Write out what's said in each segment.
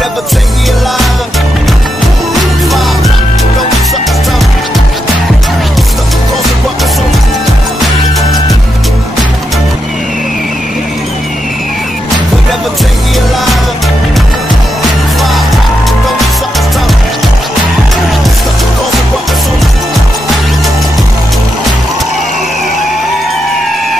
never take me alive.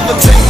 never take